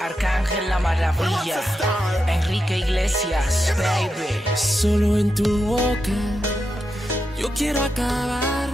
Arcángel la maravilla, Enrique Iglesias, baby. Solo en tu boca yo quiero acabar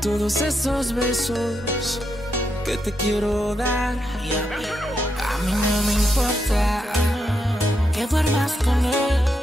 todos esos besos que te quiero dar. A mí no me importa que duermas con él,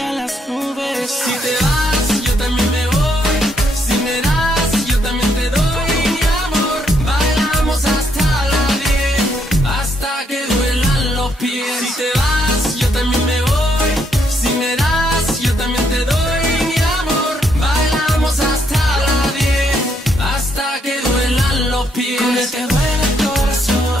pies. Si te vas, yo también me voy. Si me das, yo también te doy mi amor. Bailamos hasta la 10, hasta que duelan los pies. Con él te duele el corazón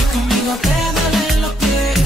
y conmigo te duelen los pies.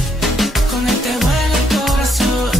Con él te duele el corazón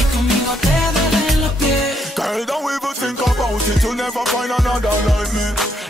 y conmigo te duelen los pies. Girl, don't even think about it, you'll never find another like me.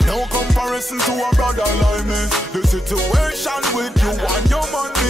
No comparison to a brother like me. The situation with you and your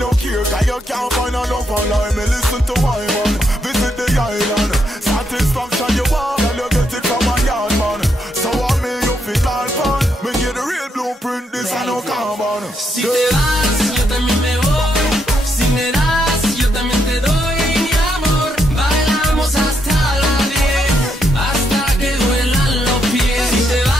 no care, cause you can't find a lover like me. Listen to my man, visit the island. Satisfaction you want, and you get it from a yard man. So I me you fit all fun. Me get the real blueprint, this I no carbon. Si te vas, yo también me voy.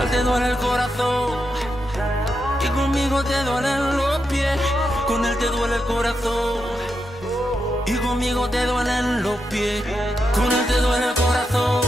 Él te duele el corazón y conmigo te duelen los pies. Con él te duele el corazón y conmigo te duelen los pies. Con él te duele el corazón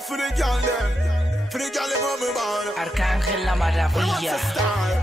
for the girl them. For the girl them want me bad. Arcángel la maravilla,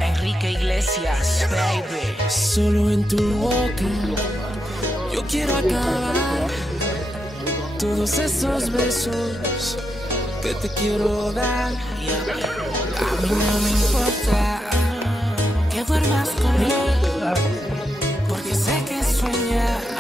Enrique Iglesias, baby. Solo en tu boca yo quiero acabar todos esos besos que te quiero dar. A mí no me importa que duermas con él, porque sé que sueñas